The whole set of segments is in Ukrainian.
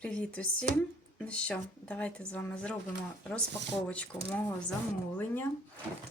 Привіт усім! Ну що, давайте з вами зробимо розпаковочку мого замовлення.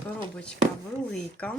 Коробочка велика.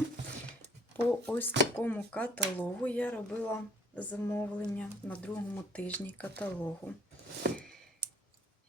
По ось такому каталогу я робила замовлення на другому тижні каталогу.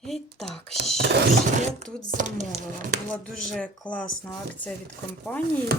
І так, що ж я тут замовила? Була дуже класна акція від компанії.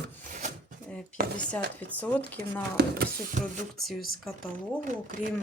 Е, 50% на всю продукцію з каталогу, окрім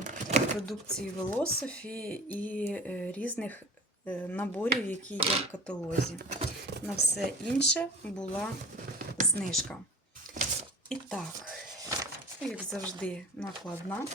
продукції Велософі і е, різних е, наборів, які є в каталозі. На все інше була знижка. І так, як завжди, накладна.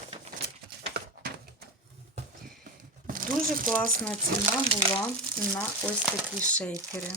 Дуже класна ціна була на ось такі шейкери.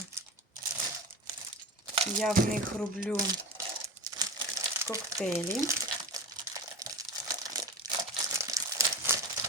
Я в них роблю коктейлі.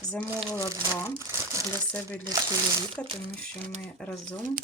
Замовила два для себе і для чоловіка, тому що ми разом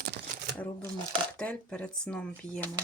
робимо коктейль перед сном п'ємо.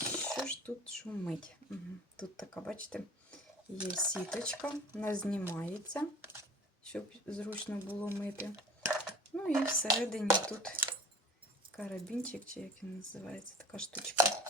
І що ж тут шумить? Угу. Тут така, бачите, є сіточка, вона знімається, щоб зручно було мити. Ну і всередині тут карабінчик, чи як він називається, така штучка.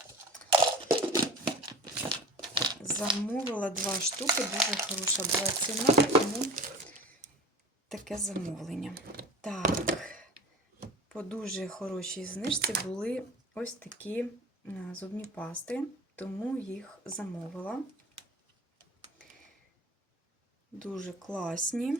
Замовила два штуки, дуже хороша була ціна, тому таке замовлення. Так, по дуже хорошій знижці були ось такі е, зубні пасти, тому їх замовила. Дуже класні.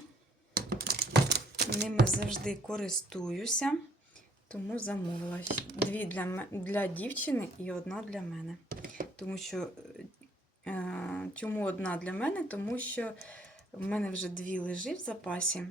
Ними завжди користуюся, тому замовила дві для, для дівчини і одна для мене. Тому що Е, Чому одна для мене? Тому що в мене вже дві лежить в запасі.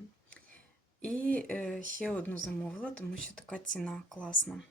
І е, ще одну замовила, тому що така ціна класна.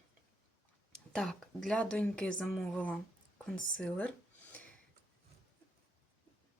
Так, для доньки замовила консилер,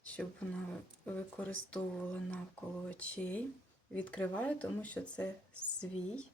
щоб вона використовувала навколо очей. Відкриваю, тому що це свій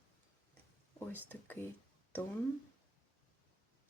ось такий тон,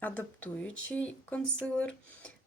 адаптуючий консилер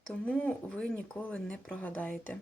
тому ви ніколи не прогадаєте,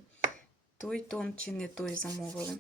той тон чи не той замовили.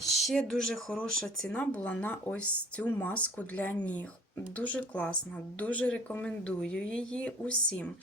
Ще дуже хороша ціна була на ось цю маску для ніг. Дуже класна, дуже рекомендую її усім.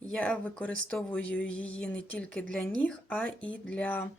Я використовую її не тільки для ніг, а і для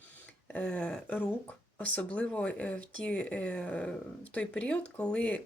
е, рук, особливо е, в, ті, е, в той період, коли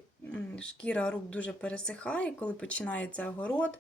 шкіра рук дуже пересихає, коли починається город.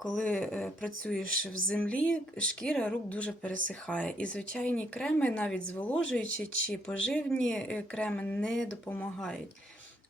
Коли е, працюєш в землі, шкіра рук дуже пересихає. І звичайні креми, навіть зволожуючі чи поживні е, креми, не допомагають.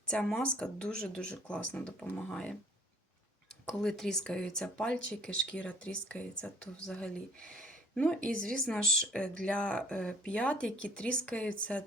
Ця маска дуже-дуже класно допомагає. Коли тріскаються пальчики, шкіра тріскається, то взагалі. Ну і, звісно ж, е, для п'ят, які тріскаються,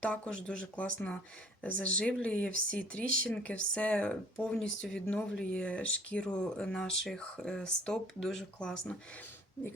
також дуже класно заживлює всі тріщинки, все повністю відновлює шкіру наших е, стоп дуже класно.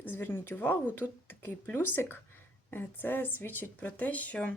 Зверніть увагу, тут такий плюсик. Е, Це свідчить про те, що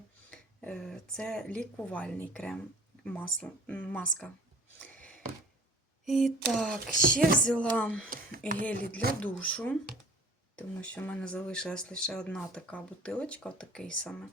е, це лікувальний крем масло, маска. І так, ще взяла гелі для душу, тому що в мене залишилась лише одна така бутилочка, такий саме.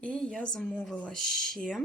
І я замовила ще,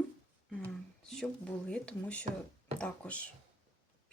щоб були, тому що також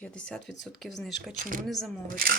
50% знижка. Чому не замовити?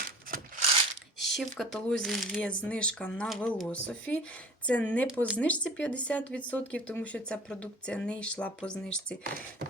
Ще в каталозі є знижка на Велософі. Це не по знижці 50%, тому що ця продукція не йшла по знижці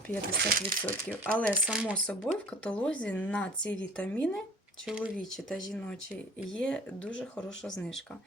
50%. Але, само собою, в каталозі на ці вітаміни, чоловічі та жіночі, є дуже хороша знижка.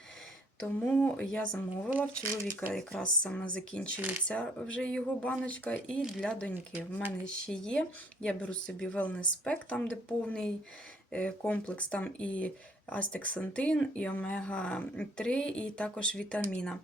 Тому я замовила в чоловіка якраз саме закінчується вже його баночка, і для доньки. В мене ще є. Я беру собі Wellness Pack, там де повний е, комплекс, там і астексантин, і омега-3, і також вітаміна.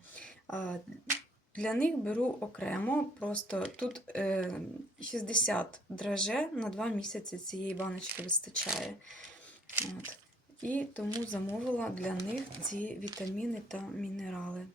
Для них беру окремо, просто тут е, 60 драже на 2 місяці цієї баночки вистачає. От. І тому замовила для них ці вітаміни та мінерали.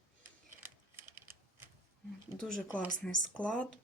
Дуже класний склад,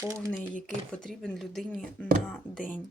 повний, який потрібен людині на день.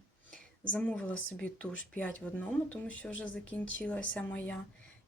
Замовила собі туш 5 в одному, тому що вже закінчилася моя.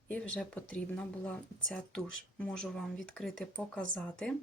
І вже потрібна була ця туш. Можу вам відкрити, показати.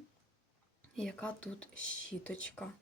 яка тут щіточка.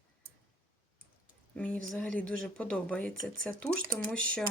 Мені взагалі дуже подобається ця туш, тому що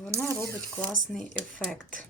вона робить класний ефект.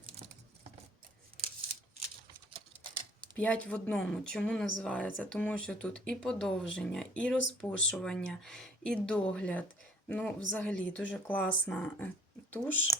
5 в одному. Чому називається? Тому що тут і подовження, і розпушування, і догляд. Ну, взагалі, дуже класна е, туш.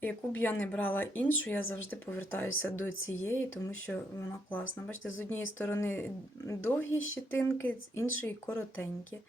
Яку б я не брала іншу, я завжди повертаюся до цієї, тому що вона класна. Бачите, з однієї сторони довгі щетинки, з іншої коротенькі.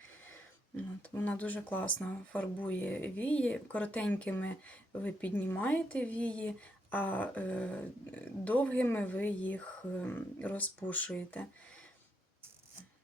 От, вона дуже класно фарбує вії. Коротенькими ви піднімаєте вії, а е, довгими ви їх е, розпушуєте.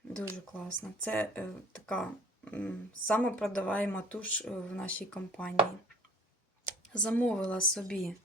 Дуже класно. Це е, така м, самопродаваєма туш е, в нашій компанії. Замовила собі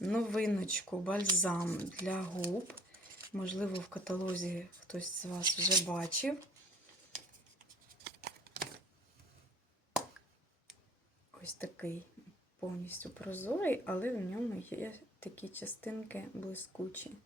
новиночку бальзам для губ. Можливо, в каталозі хтось з вас вже бачив. Ось такий повністю прозорий, але в ньому є такі частинки блискучі.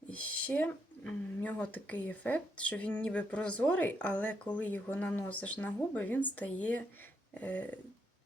І ще в нього такий ефект, що він ніби прозорий, але коли його наносиш на губи, він стає е,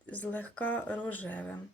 злегка рожевим.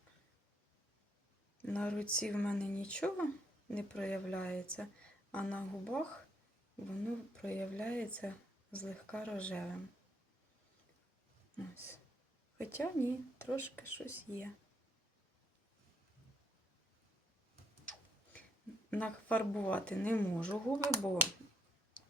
На руці в мене нічого не проявляється, а на губах воно проявляється злегка рожевим. Ось. Хоча ні, трошки щось є. Нафарбувати не можу губи, бо в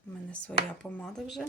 мене своя помада вже.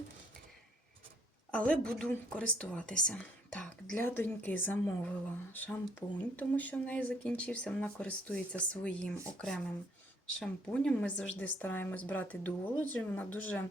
Але буду користуватися. Так, для доньки замовила шампунь, тому що в неї закінчився. Вона користується своїм окремим шампунем. Ми завжди стараємось брати Duology. Вона дуже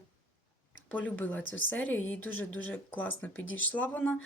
полюбила цю серію, їй дуже-дуже класно підійшла вона.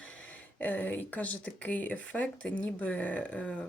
Е, І каже, такий ефект, ніби е,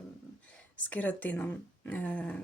з кератином е,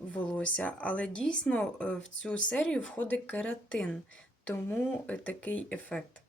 волосся. Але дійсно в цю серію входить кератин, тому такий ефект.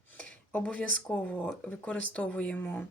Обов'язково використовуємо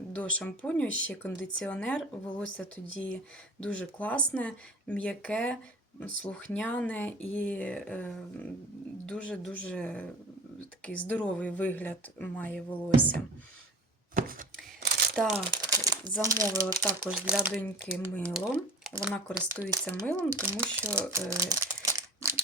до шампуню ще кондиціонер. Волосся тоді дуже класне, м'яке, слухняне і е, дуже-дуже такий здоровий вигляд має волосся. Так, замовила також для доньки мило. Вона користується милом, тому що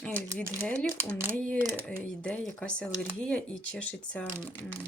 е, від гелів у неї е, йде якась алергія і чешеться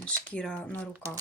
шкіра на руках.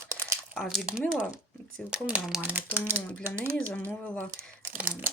А від мила цілком нормально, тому для неї замовила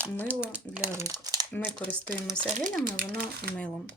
мило для рук. Ми користуємося гелями, вона милом.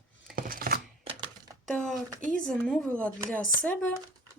Так, і замовила для себе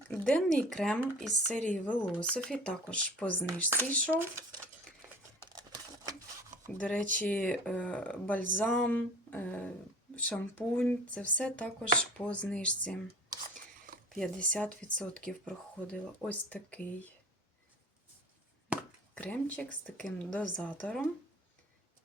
денний крем із серії Velosophy, також по знижці йшов. До речі, е, бальзам, е, шампунь це все також по знижці. 50% проходило. Ось такий кремчик з таким дозатором.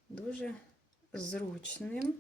Дуже зручним.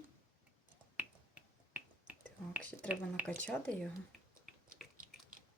Так, ще треба накачати його.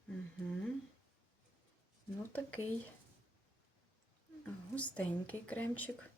Угу. Ну, такий густенький кремчик.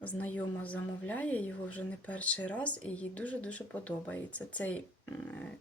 Знайома замовляє його вже не перший раз, і їй дуже-дуже подобається. Цей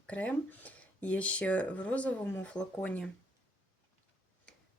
крем є ще в розовому флаконі.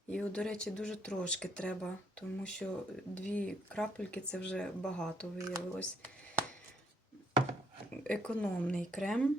Його, до речі, дуже трошки треба, тому що дві крапельки це вже багато виявилось. Економний крем.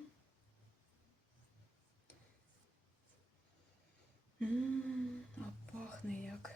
А пахне як.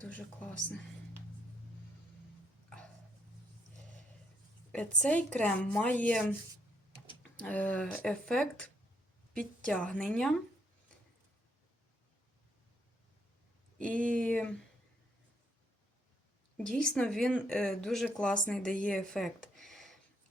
Дуже класно. Цей крем має е, ефект підтягнення і дійсно він е, дуже класний дає ефект.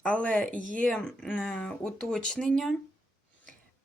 Але є уточнення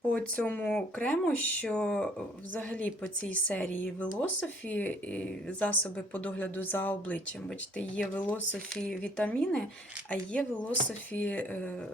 по цьому крему, що взагалі по цій серії Велософі засоби по догляду за обличчям. Бачите, є Велософі вітаміни, а є Велософі е,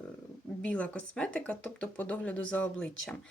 біла косметика, тобто по догляду за обличчям.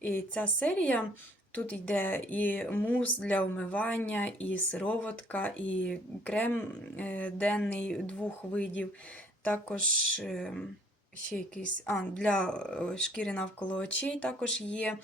І ця серія Тут йде і мус для вмивання, і сироватка, і крем е, денний двох видів. Також е, ще якийсь а, для е, шкіри навколо очей також є.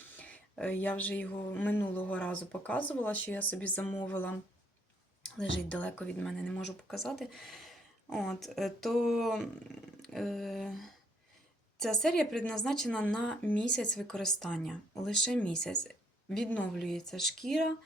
Я вже його минулого разу показувала, що я собі замовила. Лежить далеко від мене, не можу показати. От, то е, ця серія предназначена на місяць використання. Лише місяць. Відновлюється шкіра,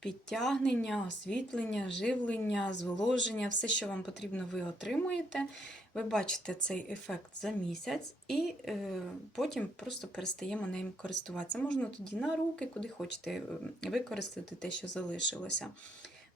підтягнення, освітлення, живлення, зволоження, все, що вам потрібно, ви отримуєте. Ви бачите цей ефект за місяць, і е, потім просто перестаємо ним користуватися. Можна тоді на руки, куди хочете е, використати те, що залишилося.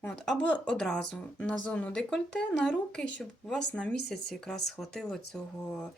От, або одразу на зону декольте, на руки, щоб у вас на місяць якраз хватило цього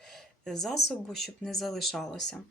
е, засобу, щоб не залишалося.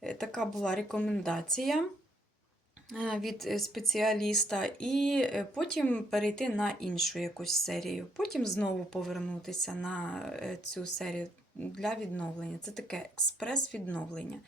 Е, Така була рекомендація від е, спеціаліста, і е, потім перейти на іншу якусь серію. Потім знову повернутися на е, цю серію для відновлення. Це таке експрес-відновлення.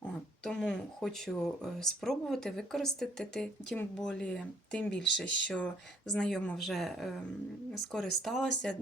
От, тому хочу е, спробувати використати тим, болі, тим більше, що знайома вже ем, скористалася,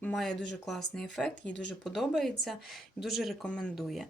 має дуже класний ефект, їй дуже подобається, дуже рекомендує.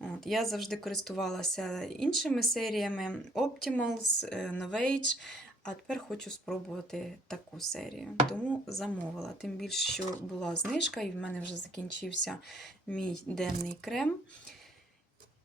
От, я завжди користувалася іншими серіями Optimals, е, Novage, а тепер хочу спробувати таку серію. Тому замовила. Тим більше, що була знижка, і в мене вже закінчився мій денний крем.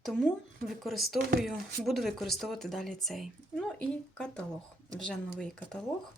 Тому використовую, буду використовувати далі цей. Ну і каталог. Вже новий каталог.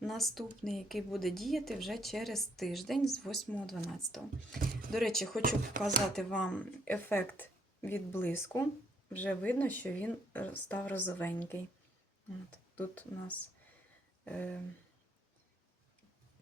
Наступний, який буде діяти вже через тиждень з 8.12. До речі, хочу показати вам ефект від блиску. Вже видно, що він став розовенький. От, тут у нас е,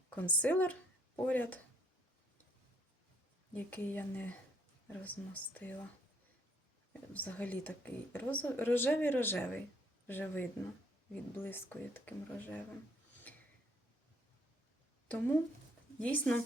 консилер поряд, який я не розмастила. Взагалі такий розо- рожевий-рожевий, вже видно, відблискує таким рожевим. Тому дійсно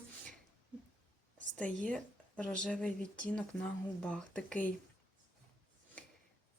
стає рожевий відтінок на губах. Такий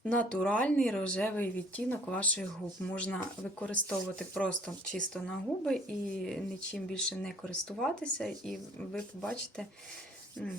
натуральний рожевий відтінок ваших губ. Можна використовувати просто чисто на губи і нічим більше не користуватися, і ви побачите,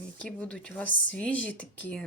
які будуть у вас свіжі такі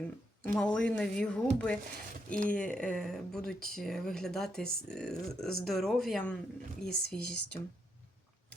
малинові губи і е, будуть виглядати з- з- здоров'ям і свіжістю.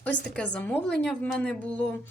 Ось таке замовлення в мене було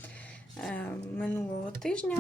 е, минулого тижня.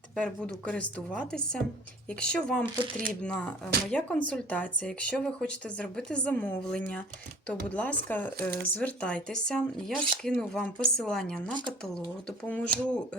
Тепер буду користуватися. Якщо вам потрібна е, моя консультація, якщо ви хочете зробити замовлення, то, будь ласка, е, звертайтеся. Я скину вам посилання на каталог, допоможу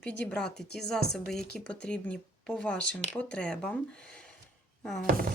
підібрати ті засоби, які потрібні по вашим потребам.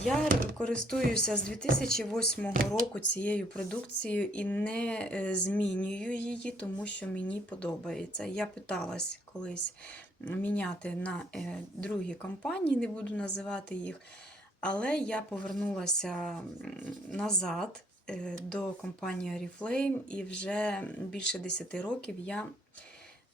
Я користуюся з 2008 року цією продукцією і не е, змінюю її, тому що мені подобається. Я питалась колись міняти на е, другі компанії, не буду називати їх, але я повернулася назад е, до компанії Oriflame і вже більше 10 років я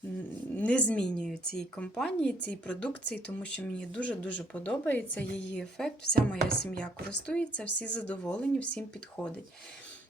не змінюю цій компанії, цій продукції, тому що мені дуже-дуже подобається її ефект. Вся моя сім'я користується, всі задоволені, всім підходить.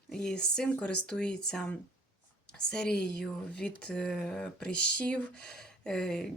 І син користується серією від е, прищів. е,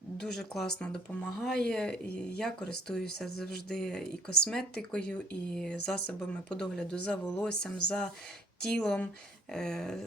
Дуже класно допомагає. І я користуюся завжди і косметикою, і засобами по догляду за волоссям, за тілом. Е,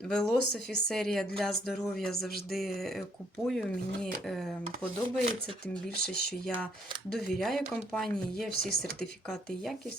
Велософі серія для здоров'я завжди е, купую. Мені е, подобається, тим більше, що я довіряю компанії, є всі сертифікати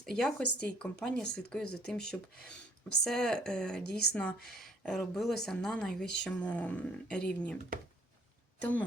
якості, і компанія слідкує за тим, щоб все дійсно робилося на найвищому рівні. Тому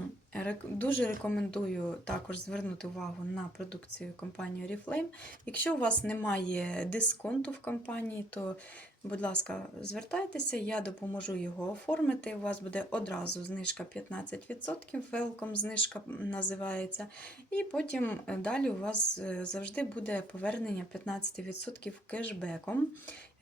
дуже рекомендую також звернути увагу на продукцію компанії Oriflame. Якщо у вас немає дисконту в компанії, то, будь ласка, звертайтеся, я допоможу його оформити. У вас буде одразу знижка 15%, Welcome знижка називається. І потім е, далі у вас е, завжди буде повернення 15% кешбеком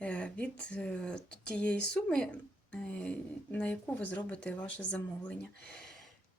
е, від е, тієї суми, е, на яку ви зробите ваше замовлення.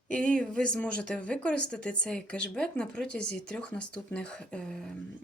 І ви зможете використати цей кешбек на протязі трьох наступних е,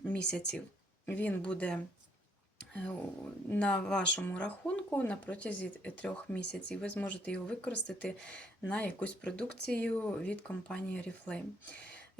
місяців. Він буде е, на вашому рахунку на протязі трьох місяців. Ви зможете його використати на якусь продукцію від компанії Reflame.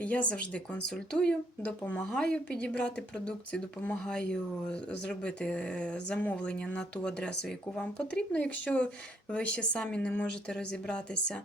Я завжди консультую, допомагаю підібрати продукцію, допомагаю зробити е, замовлення на ту адресу, яку вам потрібно, якщо ви ще самі не можете розібратися.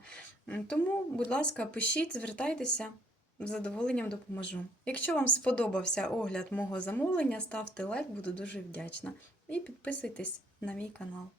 Тому, будь ласка, пишіть, звертайтеся, з задоволенням допоможу. Якщо вам сподобався огляд мого замовлення, ставте лайк, буду дуже вдячна. І підписуйтесь на мій канал.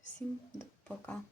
Всім пока!